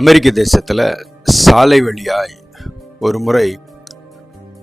அமெரிக்க தேசத்தில் சாலை வழியாய் ஒரு முறை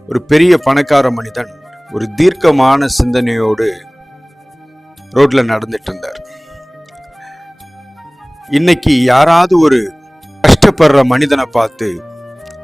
ஒரு பெரிய பணக்கார மனிதன் ஒரு தீர்க்கமான சிந்தனையோடு ரோட்ல நடந்துட்டு இருந்தார். இன்னைக்கு யாராவது ஒரு கஷ்டப்படுற மனிதனை பார்த்து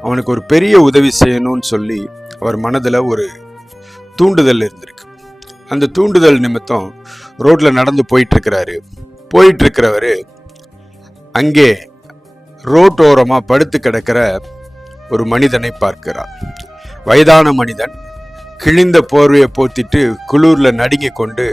அவனுக்கு ஒரு பெரிய உதவி செய்யணும்னு சொல்லி அவர் மனதில் ஒரு தூண்டுதல் இருந்திருக்கு. அந்த தூண்டுதல் நிமித்தம் ரோட்ல நடந்து போயிட்டு இருக்கிறாரு. போயிட்டு இருக்கிறவரு அங்கே ரோட்டோரமாக படுத்து கிடக்கிற ஒரு மனிதனை பார்க்கிறார். வயதான மனிதன் கிழிந்த போர்வையை போத்திட்டு குளூரில் நடுங்கி கொண்டு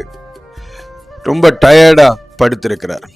ரொம்ப டயர்டாக படுத்திருக்கிறார்.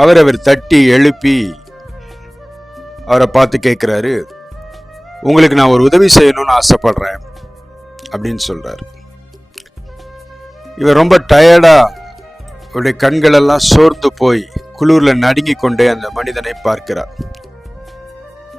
அவர் அவர் தட்டி எழுப்பி அவரை பார்த்து கேட்குறாரு உங்களுக்கு நான் ஒரு உதவி செய்யணும்னு ஆசைப்படுறேன் அப்படின்னு சொல்கிறார் இவர் ரொம்ப டயர்டாக அவருடைய கண்களெல்லாம் சோர்ந்து போய் குளூர்ல நடுங்கி கொண்டே அந்த மனிதனை பார்க்கிறார்.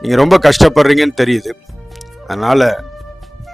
நீங்கள் ரொம்ப கஷ்டப்படுறீங்கன்னு தெரியுது. அதனால்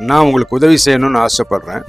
நான் உங்களுக்கு உதவி செய்யணும்னு ஆசைப்படுறேன்.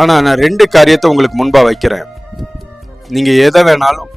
ஆனால் நான் ரெண்டு காரியத்தை உங்களுக்கு முன்பாக வைக்கிறேன். நீங்கள் எதை வேணாலும்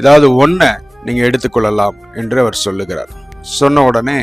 ஏதாவது ஒன்றை நீங்கள் எடுத்துக்கொள்ளலாம் என்று அவர் சொல்லுகிறார். சொன்ன உடனே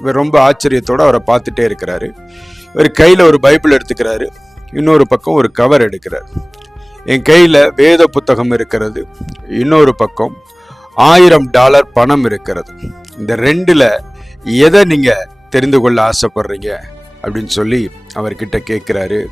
இவர் ரொம்ப ஆச்சரியத்தோடு அவரை பார்த்துட்டே இருக்கிறாரு. இவர் கையில் ஒரு பைபிள் எடுத்துக்கிறாரு. இன்னொரு பக்கம் ஒரு கவர் எடுக்கிறார். என் கையில் வேத புத்தகம் இருக்கிறது. இன்னொரு பக்கம் ஆயிரம் டாலர் பணம் இருக்கிறது. இந்த ரெண்டில் எதை நீங்கள் தெரிந்து கொள்ள ஆசைப்படுறீங்க? அப்படின்னு சொல்லி அவர்கிட்ட கேட்குறாரு.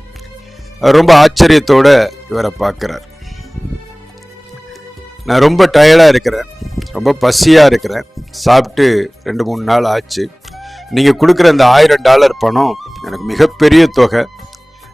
ரொம்ப ஆச்சரியத்தோட இவரை பார்க்குறாரு. நான் ரொம்ப டயர்டாக இருக்கிறேன். ரொம்ப பசியாக இருக்கிறேன். சாப்பிட்டு ரெண்டு மூணு நாள் ஆச்சு. நீங்கள் கொடுக்குற இந்த ஆயிரம் டாலர் பணம் எனக்கு மிகப்பெரிய தொகை.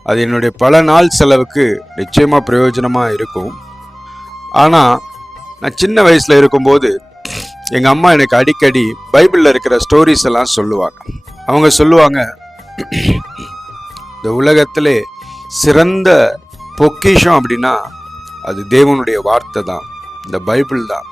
அது என்னுடைய பல நாள் செலவுக்கு நிச்சயமாக பிரயோஜனமாக இருக்கும். ஆனால் நான் சின்ன வயசில் இருக்கும்போது எங்கள் அம்மா எனக்கு அடிக்கடி பைபிளில் இருக்கிற ஸ்டோரிஸ் எல்லாம் சொல்லுவாங்க. அவங்க சொல்லுவாங்க இந்த உலகத்திலே சிறந்த பொக்கிஷம் அப்படின்னா அது தேவனுடைய வார்த்தை தான் இந்த பைபிள் தான்.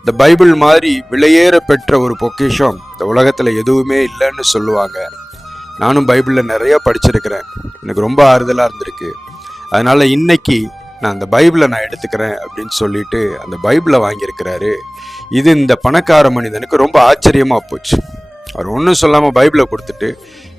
இந்த பைபிள் மாதிரி விலையேற பெற்ற ஒரு பொக்கிஷம் இந்த உலகத்தில் எதுவுமே இல்லைன்னு சொல்லுவாங்க. நானும் பைபிளில் நிறையா படிச்சிருக்கிறேன். எனக்கு ரொம்ப ஆறுதலாக இருந்திருக்கு. அதனால் இன்னைக்கு நான் அந்த பைபிளை நான் எடுத்துக்கிறேன் அப்படின்னு சொல்லிட்டு அந்த பைபிளை வாங்கியிருக்கிறாரு. இது இந்த பணக்கார மனிதனுக்கு ரொம்ப ஆச்சரியமாக போச்சு. அவர் ஒன்றும் சொல்லாமல் பைபிளை கொடுத்துட்டு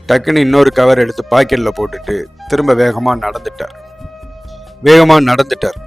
டக்குன்னு இன்னொரு கவர் எடுத்து பாக்கெட்டில் போட்டுட்டு திரும்ப வேகமாக நடந்துட்டார். வேகமாக நடந்துட்டார்.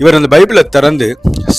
இவர் அந்த பைபிளை திறந்து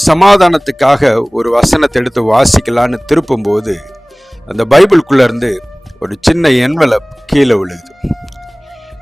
சமாதானத்துக்காக ஒரு வசனத்தை எடுத்து வாசிக்கலான்னு திருப்பும்போது அந்த பைபிளுக்குள்ளேருந்து ஒரு சின்ன என்வலப் கீழே விழுகுது.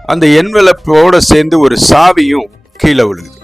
அந்த என்வலப்போட சேர்ந்து ஒரு சாவியும் கீழே விழுகுது.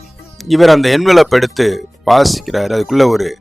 இவர் அந்த என்வலப் எடுத்து வாசிக்கிறாரு. அதுக்குள்ள ஒரு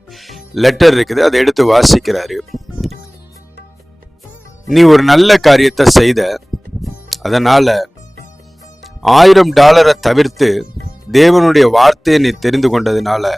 லெட்டர் இருக்குது. அதை எடுத்து வாசிக்கிறாரு. நீ ஒரு நல்ல காரியத்தை செய்த அதனால ஆயிரம் டாலரை தவிர்த்து தேவனுடைய வார்த்தையை நீ தெரிந்து கொண்டதுனால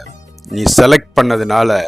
நீ செலக்ட் பண்ணதுனால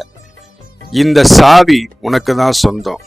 இந்த சாவி உனக்கு தான் சொந்தம்.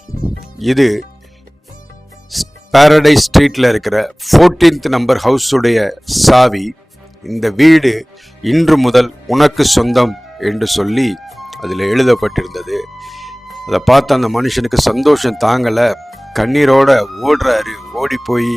இது பாரடைஸ் ஸ்ட்ரீட்டில் இருக்கிற ஃபோர்டீன்த் நம்பர் ஹவுஸுடைய சாவி இந்த வீடு இன்று முதல் உனக்கு சொந்தம் என்று சொல்லி அதில் எழுதப்பட்டிருந்தது. அதை பார்த்து அந்த மனுஷனுக்கு சந்தோஷம் தாங்கலை. கண்ணீரோட ஓடுறாரு. ஓடி போய்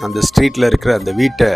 அந்த ஸ்ட்ரீட்டில் இருக்கிற அந்த வீட்டை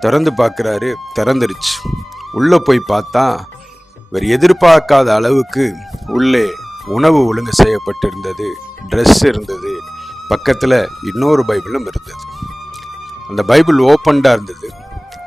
திறந்து பார்க்குறாரு. திறந்துருச்சு. உள்ளே போய் பார்த்தா இவர் எதிர்பார்க்காத அளவுக்கு உள்ளே உணவு ஒழுங்கு செய்யப்பட்டிருந்தது. ட்ரெஸ் இருந்தது. பக்கத்தில் இன்னொரு பைபிளும் இருந்தது. அந்த பைபிள் ஓப்பன்டாக இருந்தது.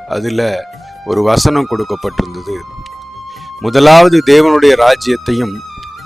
அதில் ஒரு வசனம் கொடுக்கப்பட்டிருந்தது. முதலாவது தேவனுடைய ராஜ்யத்தையும்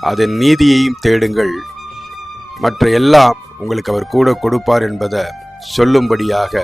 அதன் நீதியையும் தேடுங்கள். மற்ற எல்லாம் உங்களுக்கு அவர் கூட கொடுப்பார் என்பதை சொல்லும்படியாக.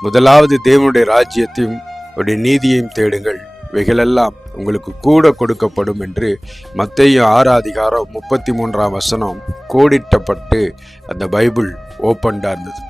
முதலாவது தேவனுடைய ராஜ்யத்தையும் அவருடைய நீதியையும் தேடுங்கள். இவைகளெல்லாம் உங்களுக்கு கூட கொடுக்கப்படும் என்று மத்திய ஆறு அதிகாரம் முப்பத்தி மூன்றாம் வசனம் கோடிட்டப்பட்டு அந்த பைபிள் ஓப்பன்டாக இருந்தது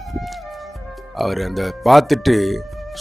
அவர் அந்த பார்த்துட்டு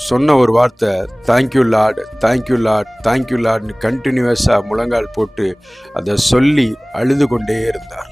சொன்ன ஒரு வார்த்தை thank you lot thank you lot thank you லார்ட்னு கண்டினியூவஸாக முழங்கால் போட்டு அதை சொல்லி அழுது கொண்டே இருந்தார்.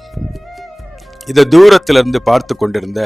இதை தூரத்திலிருந்து பார்த்து கொண்டிருந்த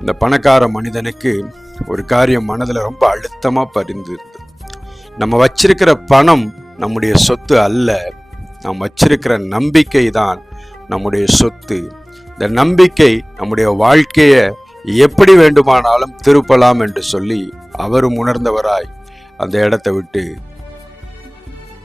இந்த பணக்கார மனிதனுக்கு ஒரு காரியம் மனதில் ரொம்ப அழுத்தமாக பதிந்து இருந்தது நம்ம வச்சிருக்கிற பணம் நம்முடைய சொத்து அல்ல. நாம் வச்சிருக்கிற நம்பிக்கை தான் நம்முடைய சொத்து. இந்த நம்பிக்கை நம்முடைய வாழ்க்கையை எப்படி வேண்டுமானாலும் திருப்பலாம் என்று சொல்லி அவரும் உணர்ந்தவராய் அந்த இடத்தை விட்டு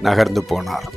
நகர்ந்து போனார்.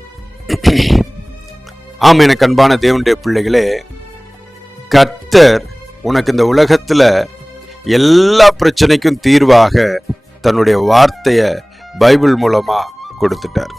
ஆம் எனக்கு அன்பான தேவனுடைய பிள்ளைகளே கர்த்தர் உனக்கு இந்த உலகத்தில் எல்லா பிரச்சனைக்கும் தீர்வாக தன்னுடைய வார்த்தையை பைபிள் மூலமா கொடுத்துட்டார்.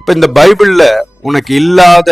இப்ப இந்த பைபிள்ல உனக்கு இல்லாத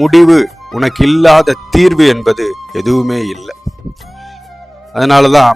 முடிவு உனக்கு இல்லாத தீர்வு என்பது எதுவுமே இல்லை. அதனாலதான்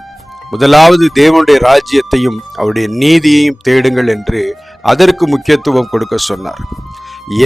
முதலாவது தேவனுடைய ராஜ்யத்தையும் அவருடைய நீதியையும் தேடுங்கள் என்று அதற்கு முக்கியத்துவம் கொடுக்க சொன்னார்.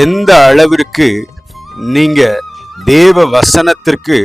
எந்த அளவிற்கு நீங்க தேவ வசனத்திற்கு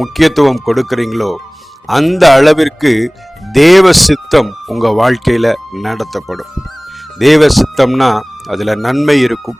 முக்கியத்துவம் கொடுக்குறீங்களோ அந்த அளவிற்கு தேவ சித்தம் உங்க வாழ்க்கையில நடத்தப்படும். தேவ சித்தம்னா அதில் நன்மை இருக்கும்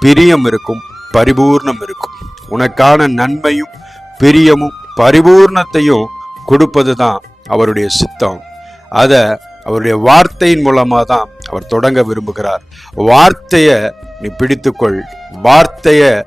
பிரியம் இருக்கும் பரிபூர்ணம் இருக்கும். உனக்கான நன்மையும் பிரியமும் பரிபூர்ணத்தையும் கொடுப்பது தான் அவருடைய சித்தம். அதை அவருடைய வார்த்தையின் மூலமாக தான் அவர் தொடங்க விரும்புகிறார். வார்த்தையை நீ பிடித்துக்கொள். வார்த்தையை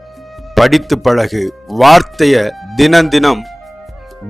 படித்து பழகு. வார்த்தையை தினம் தினம்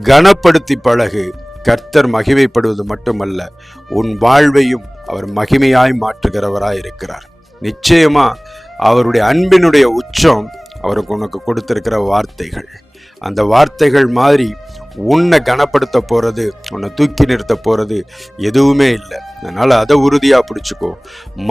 கனப்படுத்தி பழகு. கர்த்தர் மகிமைப்படுவது மட்டுமல்ல உன் வாழ்வையும் அவர் மகிமையாய் மாற்றுகிறவராய் இருக்கிறார். நிச்சயமா அவருடைய அன்பினுடைய உச்சம் அவருக்கு உனக்கு கொடுத்திருக்கிற வார்த்தைகள். அந்த வார்த்தைகள் மாதிரி உன்னை கனப்படுத்த போகிறது உன்னை தூக்கி நிறுத்த போகிறது எதுவுமே இல்லை. அதனால் அதை உறுதியாக பிடிச்சிக்கோ.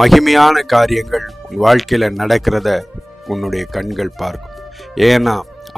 மகிமையான காரியங்கள் உன் வாழ்க்கையில் நடக்கிறத உன்னுடைய கண்கள் பார்க்கும். ஏன்னா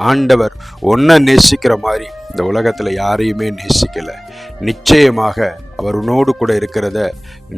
ஆண்டவர் ஒன்றை நேசிக்கிற மாதிரி இந்த உலகத்தில் யாரையுமே நேசிக்கல. நிச்சயமாக அவர் உன்னோடு கூட இருக்கிறத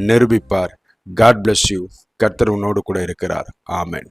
நிரூபிப்பார். காட் பிளஸ் யூ கர்த்தர் உன்னோடு கூட இருக்கிறார். ஆமென்